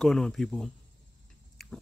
Going on, people?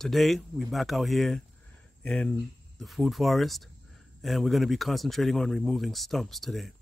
Today, we're back out here in the food forest and we're going to be concentrating on removing stumps today.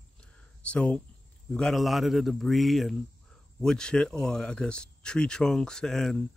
So, we've got a lot of the debris and wood shit, or I guess tree trunks and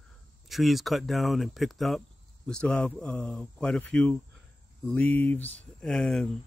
trees cut down and picked up. We still have uh, quite a few leaves and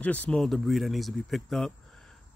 just small debris that needs to be picked up.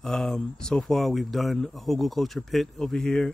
Um, so far, we've done a hugelkultur pit over here.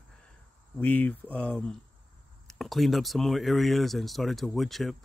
We've um, cleaned up some more areas and started to wood chip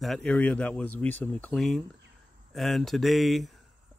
that area that was recently cleaned. And today,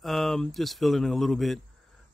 um, just feeling a little bit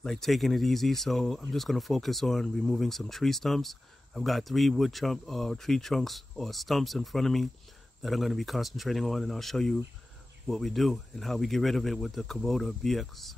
like taking it easy. So I'm just going to focus on removing some tree stumps. I've got three wood chunk, uh, tree trunks or stumps in front of me that I'm going to be concentrating on, and I'll show you what we do and how we get rid of it with the Kubota BX.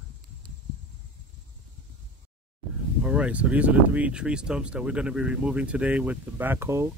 All right, so these are the three tree stumps that we're going to be removing today with the backhoe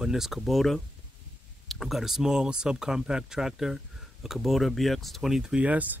on this Kubota. I've got a small subcompact tractor, a Kubota BX23S,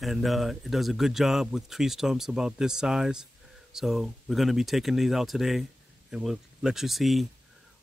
and uh, it does a good job with tree stumps about this size. So we're going to be taking these out today, and we'll let you see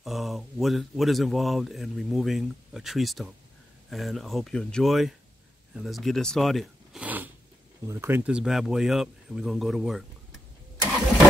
uh, what is, what is involved in removing a tree stump. And I hope you enjoy, and let's get it started. I'm going to crank this bad boy up, and we're going to go to work. Thank you.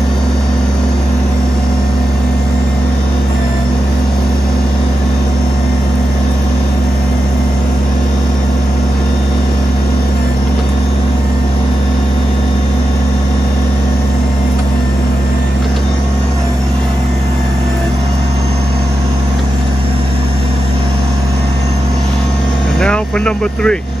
For number three.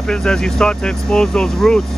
Happens as you start to expose those roots.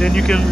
Then you can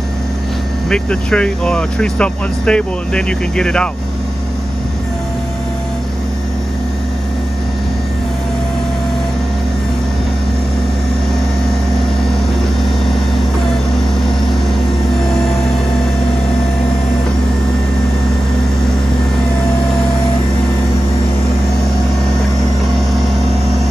make the tree or tree stump unstable and then you can get it out.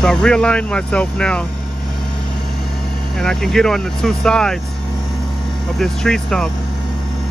So I realigned myself now and I can get on the two sides of this tree stump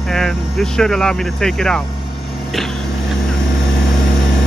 and this should allow me to take it out.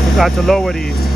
I got to lower these.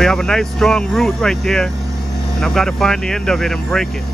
we have a nice strong root right there and I've got to find the end of it and break it.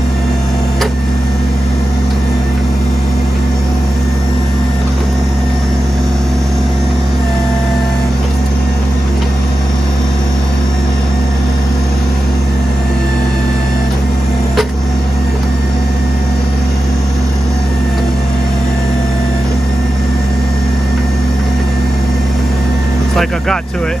like I got to it.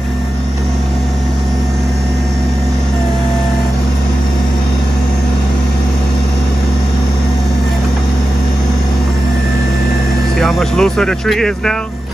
See how much looser the tree is now?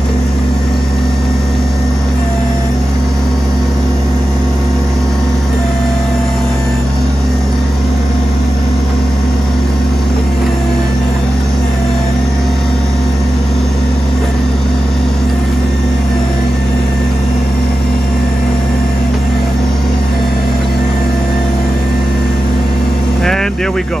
There we go.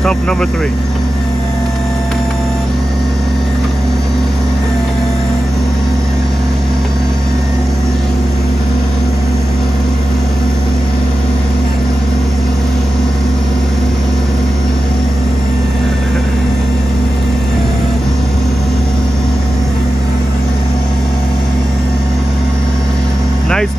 Stump number three. nice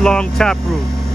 long tap root.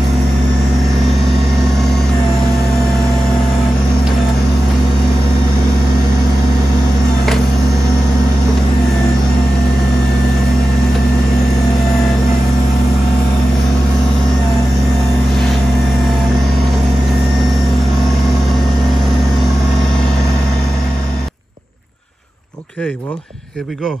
Okay, well, here we go.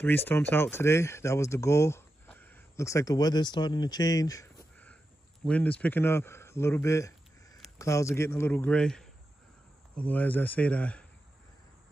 Three stumps out today. That was the goal. Looks like the weather is starting to change. Wind is picking up a little bit. Clouds are getting a little gray. Although as I say that,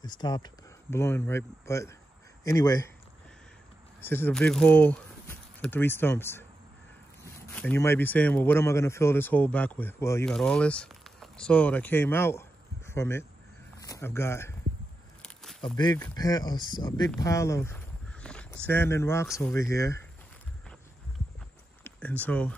it stopped blowing right. But anyway, this is a big hole for three stumps. And you might be saying, well, what am I gonna fill this hole back with? Well, you got all this soil that came out from it. I've got a big, a, a big pile of sand and rocks over here. And so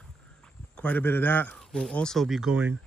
quite a bit of that will also be going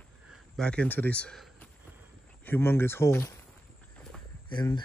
back into this humongous hole. And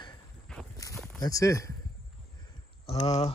that's it. Uh,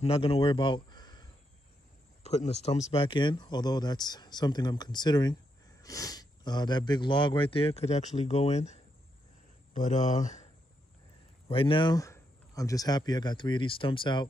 I'm not gonna worry about putting the stumps back in, although that's something I'm considering. Uh, that big log right there could actually go in. But uh, right now, I'm just happy I got three of these stumps out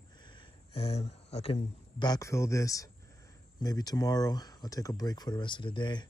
and I can backfill this. Maybe tomorrow I'll take a break for the rest of the day.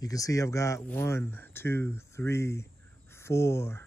You can see I've got one, two, three, four.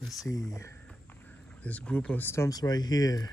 Let's see, this group of stumps right here.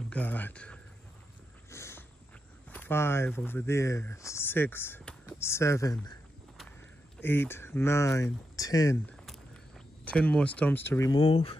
I've got five over there, six, seven, eight, nine, ten. 10 more stumps to remove.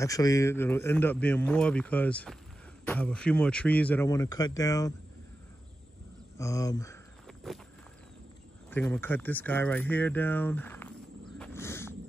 Actually, it'll end up being more because I have a few more trees that I want to cut down. Um, I think I'm gonna cut this guy right here down.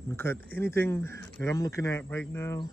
I'm gonna cut anything that I'm looking at right now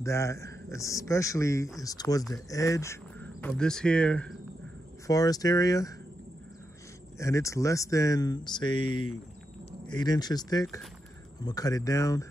that especially is towards the edge of this here forest area and it's less than say eight inches thick I'm gonna cut it down,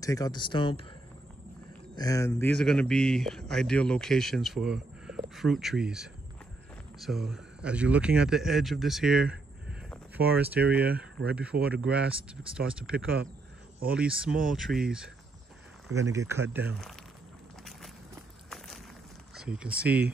take out the stump, and these are gonna be ideal locations for fruit trees. So as you're looking at the edge of this here forest area, right before the grass starts to pick up, all these small trees are gonna get cut down. So you can see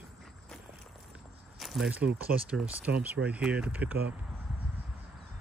nice little cluster of stumps right here to pick up.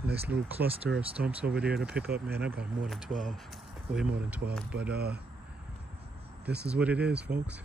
Nice little cluster of stumps over there to pick up. Man, I've got more than 12, way more than 12. But uh, this is what it is, folks.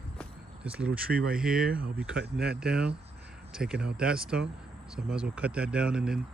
This little tree right here, I'll be cutting that down, taking out that stump. So I might as well cut that down and then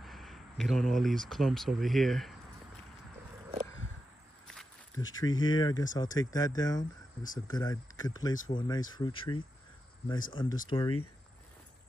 get on all these clumps over here. This tree here, I guess I'll take that down. It's a good, good place for a nice fruit tree, nice understory.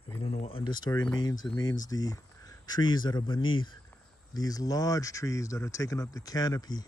If you don't know what understory means, it means the trees that are beneath these large trees that are taking up the canopy,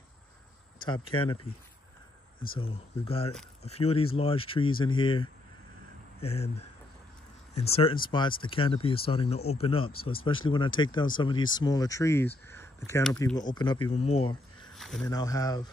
top canopy. And so we've got a few of these large trees in here and in certain spots, the canopy is starting to open up. So especially when I take down some of these smaller trees, the canopy will open up even more. And then I'll have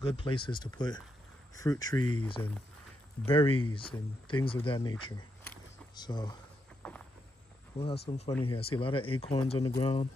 good places to put fruit trees and berries and things of that nature. So we'll have some fun in here. I see a lot of acorns on the ground.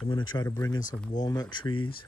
I'm gonna try to bring in some walnut trees.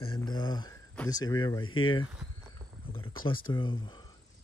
And uh, this area right here, I've got a cluster of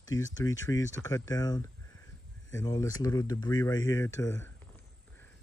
these three trees to cut down and all this little debris right here to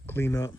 clean up.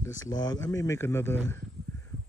This log, I may make another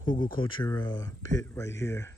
hugelkultur uh, pit right here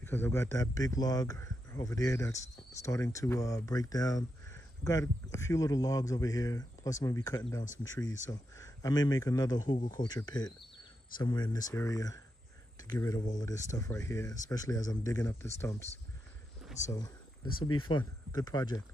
because I've got that big log over there that's starting to uh, break down. I've got a few little logs over here, plus I'm gonna be cutting down some trees. So I may make another hugelkultur pit somewhere in this area to get rid of all of this stuff right here, especially as I'm digging up the stumps. So this will be fun. Good project.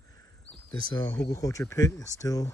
This uh, hugelkultur pit is still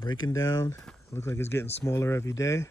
breaking down. It looks like it's getting smaller every day,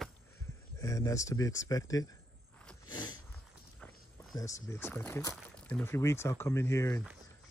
and that's to be expected. That's to be expected. In a few weeks, I'll come in here and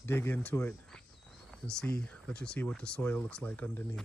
dig into it see, let you see what the soil looks like underneath.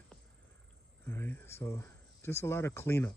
All right, so just a lot of cleanup.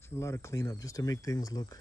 Just a lot of cleanup just to make things look,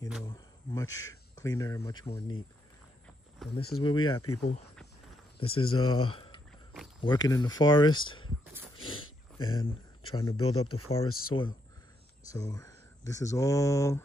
you know, much cleaner and much more neat. And this is where we at, people. This is uh, working in the forest and trying to build up the forest soil. So this is all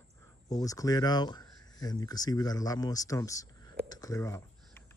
what was cleared out. And you can see we got a lot more stumps to clear out.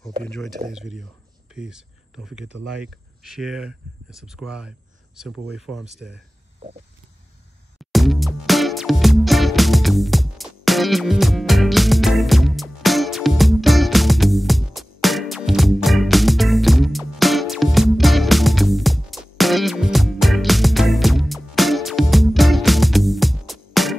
Hope you enjoyed today's video. Peace. Don't forget to like, share, and subscribe. Simple Way Farmstead.